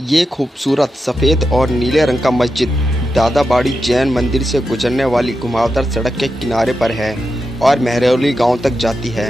ये खूबसूरत सफ़ेद और नीले रंग का मस्जिद, दादाबाड़ी जैन मंदिर से गुजरने वाली घुमावदार सड़क के किनारे पर है और महरौली गाँव तक जाती है।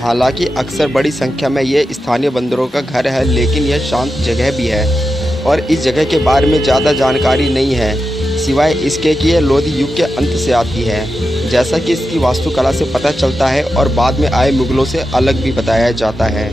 हालाँकि अक्सर बड़ी संख्या में ये स्थानीय बंदरों का घर है, लेकिन यह शांत जगह भी है और इस जगह के बारे में ज़्यादा जानकारी नहीं है, सिवाय इसके कि यह लोधी युग के अंत से आती है। जैसा कि इसकी वास्तुकला से पता चलता है और बाद में आए मुगलों से अलग भी बताया जाता है।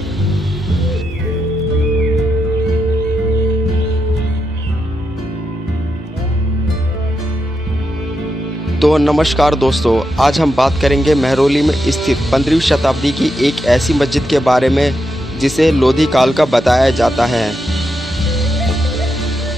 तो नमस्कार दोस्तों, आज हम बात करेंगे महरौली में स्थित पंद्रहवीं शताब्दी की एक ऐसी मस्जिद के बारे में, जिसे लोधी काल का बताया जाता है।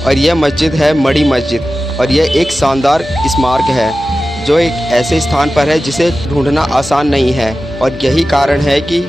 और यह मस्जिद है मड़ी मस्जिद, और यह एक शानदार स्मारक है, जो एक ऐसे स्थान पर है जिसे ढूंढना आसान नहीं है। और यही कारण है कि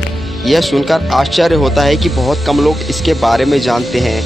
यह सुनकर आश्चर्य होता है कि बहुत कम लोग इसके बारे में जानते हैं।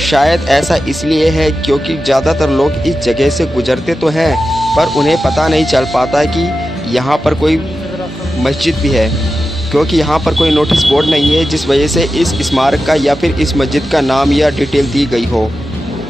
शायद ऐसा इसलिए है क्योंकि ज़्यादातर लोग इस जगह से गुजरते तो हैं पर उन्हें पता नहीं चल पाता कि यहाँ पर कोई मस्जिद भी है, क्योंकि यहाँ पर कोई नोटिस बोर्ड नहीं है जिस वजह से इस स्मारक का या फिर इस मस्जिद का नाम या डिटेल दी गई हो।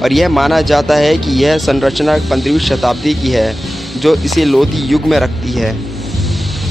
और यह माना जाता है कि यह संरचना पंद्रहवीं शताब्दी की है, जो इसे लोधी युग में रखती है।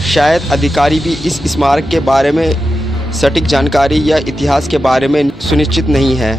शायद अधिकारी भी इस स्मारक के बारे में सटीक जानकारी या इतिहास के बारे में सुनिश्चित नहीं है,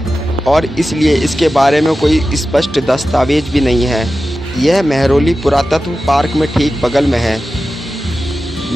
और इसलिए इसके बारे में कोई स्पष्ट दस्तावेज़ भी नहीं है। यह महरौली पुरातत्व पार्क में ठीक बगल में है,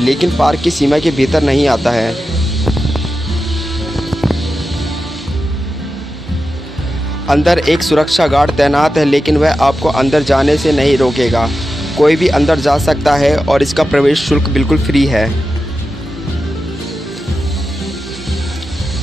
लेकिन पार्क की सीमा के भीतर नहीं आता है। अंदर एक सुरक्षा गार्ड तैनात है, लेकिन वह आपको अंदर जाने से नहीं रोकेगा। कोई भी अंदर जा सकता है और इसका प्रवेश शुल्क बिल्कुल फ्री है।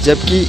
जबकि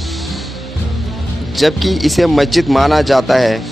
जबकि इसे मस्जिद माना जाता है।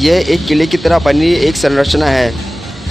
यह एक किले की तरह बनी एक संरचना है।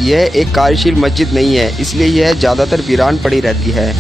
यह एक कार्यशील मस्जिद नहीं है, इसलिए यह ज़्यादातर वीरान पड़ी रहती है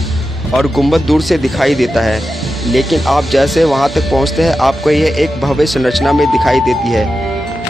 और गुंबद दूर से दिखाई देता है। लेकिन आप जैसे वहाँ तक पहुँचते हैं, आपको यह एक भव्य संरचना में दिखाई देती है,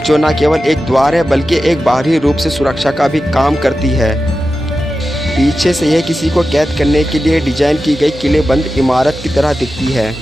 जो न केवल एक द्वार है, बल्कि एक बाहरी रूप से सुरक्षा का भी काम करती है। पीछे से यह किसी को कैद करने के लिए डिज़ाइन की गई किले बंद इमारत की तरह दिखती है।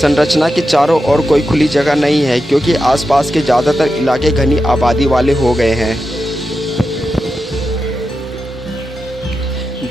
संरचना के चारों ओर कोई खुली जगह नहीं है, क्योंकि आसपास के ज़्यादातर इलाके घनी आबादी वाले हो गए हैं।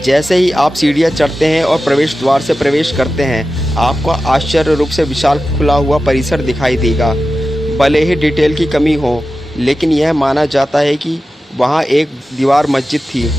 जैसे ही आप सीढ़ियाँ चढ़ते हैं और प्रवेश द्वार से प्रवेश करते हैं, आपको आश्चर्य रूप से विशाल खुला हुआ परिसर दिखाई देगा। भले ही डिटेल की कमी हो, लेकिन यह माना जाता है कि वहाँ एक दीवार मस्जिद थी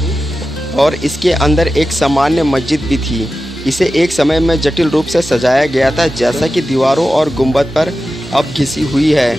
और इसके अंदर एक सामान्य मस्जिद भी थी। इसे एक समय में जटिल रूप से सजाया गया था, जैसा कि दीवारों और गुंबद पर अब घिसी हुई है,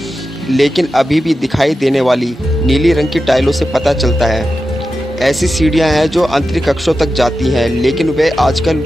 लेकिन अभी भी दिखाई देने वाली नीली रंग की टाइलों से पता चलता है। ऐसी सीढ़ियाँ हैं जो अंतरिक कक्षों तक जाती हैं, लेकिन वे आजकल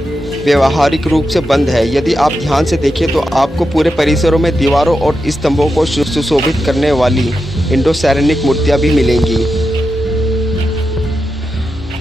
व्यवहारिक रूप से बंद है। यदि आप ध्यान से देखें तो आपको पूरे परिसरों में दीवारों और स्तंभों को सुशोभित करने वाली इंडो सैनिक मूर्तियाँ भी मिलेंगी।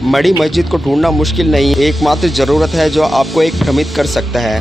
मड़ी मस्जिद को ढूंढना मुश्किल नहीं, एकमात्र ज़रूरत है जो आपको एक भ्रमित कर सकता है,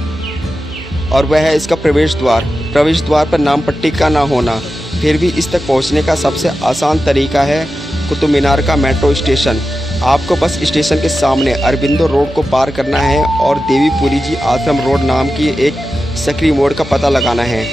और वह है इसका प्रवेश द्वार। प्रवेश द्वार पर नाम पट्टी का ना होना, फिर भी इस तक पहुँचने का सबसे आसान तरीका है कुतुब मीनार का मेट्रो स्टेशन। आपको बस स्टेशन के सामने अरबिंदो रोड को पार करना है, और देवीपुरी जी आश्रम रोड नाम की एक सक्रिय मोड़ का पता लगाना है,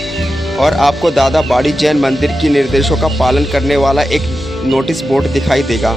और आपको दादा बाड़ी जैन मंदिर की निर्देशों का पालन करने वाला एक नोटिस बोर्ड दिखाई देगा।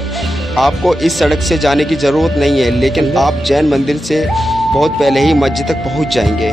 आपको इस सड़क से जाने की ज़रूरत नहीं है लेकिन आप जैन मंदिर से बहुत पहले ही मस्जिद तक पहुँच जाएँगे।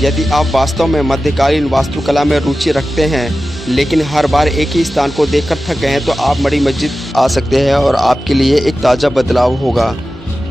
यदि आप वास्तव में मध्यकालीन वास्तुकला में रुचि रखते हैं लेकिन हर बार एक ही स्थान को देखकर थक गए हैं तो आप बड़ी मस्जिद आ सकते हैं और आपके लिए एक ताज़ा बदलाव होगा।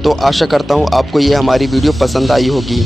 तो आशा करता हूँ आपको ये हमारी वीडियो पसंद आई होगी।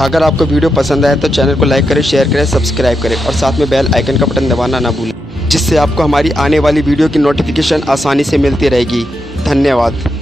अगर आपको वीडियो पसंद आए तो चैनल को लाइक करें शेयर करें सब्सक्राइब करें और साथ में बेल आइकन का बटन दबाना ना भूलें। जिससे आपको हमारी आने वाली वीडियो की नोटिफिकेशन आसानी से मिलती रहेगी। धन्यवाद।